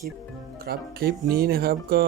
คลิปครับ คลิปนี้นะครับก็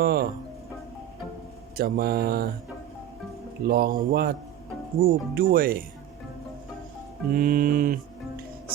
จะมาลองวาดรูปด้วย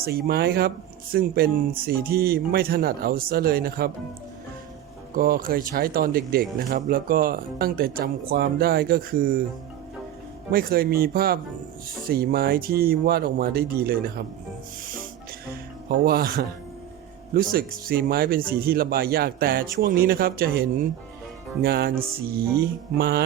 สีไม้ครับ ซึ่งเป็นสีที่ไม่ถนัดเอาซะเลยนะครับ ก็เคยใช้ตอนเด็กๆนะครับ แล้วก็ตั้งแต่จำความได้ก็คือ ไม่เคยมีภาพสีไม้ที่วาดออกมาได้ดีเลยนะครับ เพราะว่า รู้สึกสีไม้เป็นสีที่ระบายยากแต่ช่วงนี้นะครับจะเห็นงานสีไม้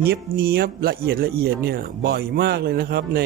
เนียบเนียบละเอียดละเอียดเนี่ยบ่อยมากเลยนะครับ ใน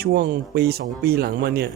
ช่วงปี 2 ปีหลังมาเนี่ย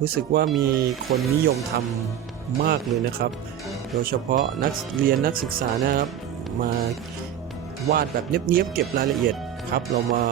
รู้สึกว่ามีคนนิยมทำมากเลยนะครับ โดยเฉพาะนักเรียนนักศึกษานะครับ มาวาดแบบเนียบๆเก็บรายละเอียดครับ เรามา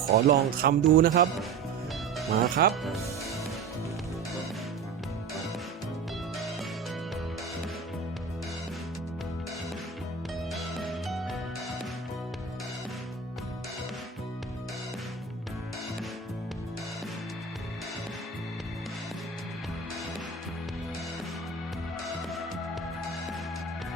ขอลองทำดูนะครับ มาครับ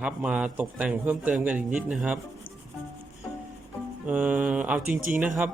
มาครับ มาตกแต่งเพิ่มเติมกันอีกนิดนะครับเออเอาจริง ๆนะครับ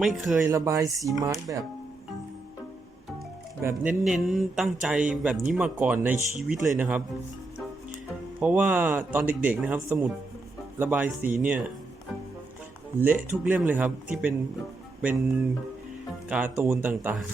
ไม่เคยระบายสีไม้แบบ แบบเน้นๆตั้งใจแบบนี้มาก่อนในชีวิตเลยนะครับ เพราะว่าตอนเด็กๆนะครับ สมุดระบายสีเนี่ยเละทุกเล่มเลยครับที่เป็นเป็นการ์ตูนต่าง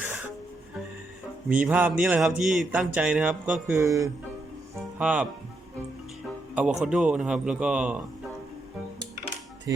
ๆ มีภาพนี้แหละครับที่ตั้งใจนะครับก็คือ ภาพอะโวคาโดนะครับ แล้วก็เท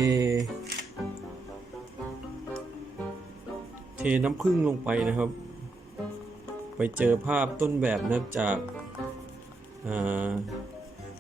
เทน้ำผึ้งลงไปนะครับ ไปเจอภาพต้นแบบนะจาก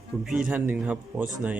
คุณพี่ท่านหนึ่งครับโพสต์ใน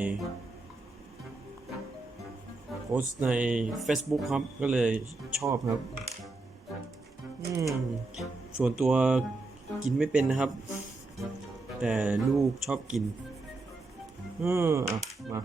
โพสต์ใน Facebook ครับ ก็เลยชอบครับ ส่วนตัวกินไม่เป็นนะครับ แต่ลูกชอบกิน เอออะมา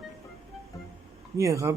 เนี่ยครับ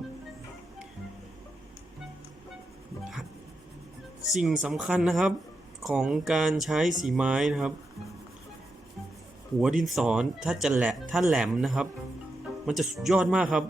สิ่งสำคัญนะครับของการใช้สีไม้นะครับ หัวดินสอนถ้าจะแหละถ้าแหลมนะครับ มันจะสุดยอดมากครับ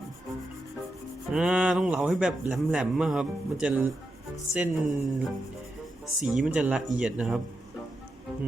อ่าต้องเหลาให้แบบแหลมๆอะครับ มันจะเส้นสีมันจะละเอียดนะครับ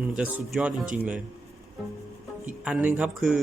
มันจะสุดยอดจริง ๆ เลย อีกอันหนึงครับคือ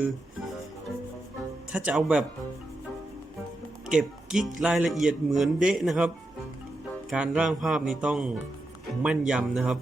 ถ้าจะเอาแบบเก็บกิ๊กรายละเอียดเหมือนเดะนะครับ การร่างภาพนี้ต้องแม่นยำนะครับ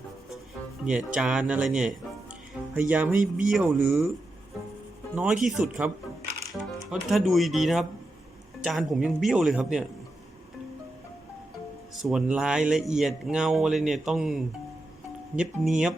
เนี่ยจานอะไรเนี่ย พยายามให้เบี้ยวหรือน้อยที่สุดครับ เพราะถ้าดูดีนะครับ จานผมยังเบี้ยวเลยครับเนี่ย ส่วนรายละเอียดเงาอะไรเนี่ยต้องเนียบเนียบ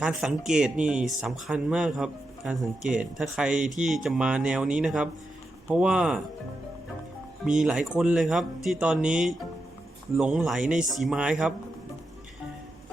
การสังเกตนี่สำคัญมากครับ การสังเกตถ้าใครที่จะมาแนวนี้นะครับ เพราะว่ามีหลายคนเลยครับที่ตอนนี้หลงไหลในสีไม้ครับ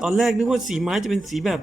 ตอนแรกนึกว่าสีไม้จะเป็นสีแบบ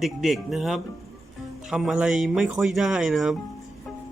เด็กๆนะครับทำอะไรไม่ค่อยได้นะครับ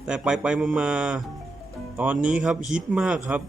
แต่ไปไปมามาตอนนี้ครับฮิตมากครับ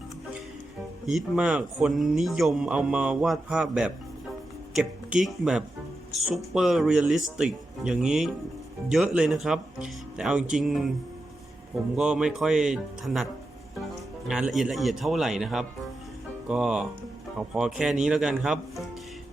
ฮิตมากคนนิยมเอามาวาดภาพแบบเก็บกิ๊กแบบซูเปอร์เรียลลิสติกอย่างนี้ เยอะเลยนะครับ แต่เอาจริงๆผมก็ไม่ค่อยถนัดงานละเอียดละเอียดเท่าไหร่นะครับ ก็เอาพอแค่นี้แล้วกันครับ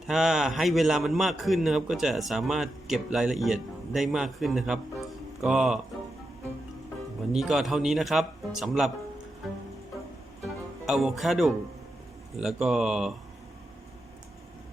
ถ้าให้เวลามันมากขึ้นนะครับ ก็จะสามารถเก็บรายละเอียดได้มากขึ้นนะครับ ก็ วันนี้ก็เท่านี้นะครับสำหรับอะโวคาโดแล้วก็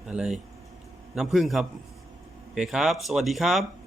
อะไร น้ำผึ้งครับ โอเคครับ สวัสดีครับ